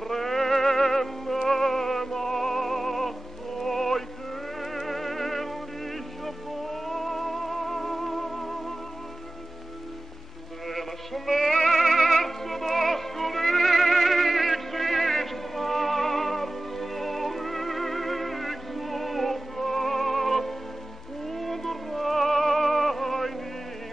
tre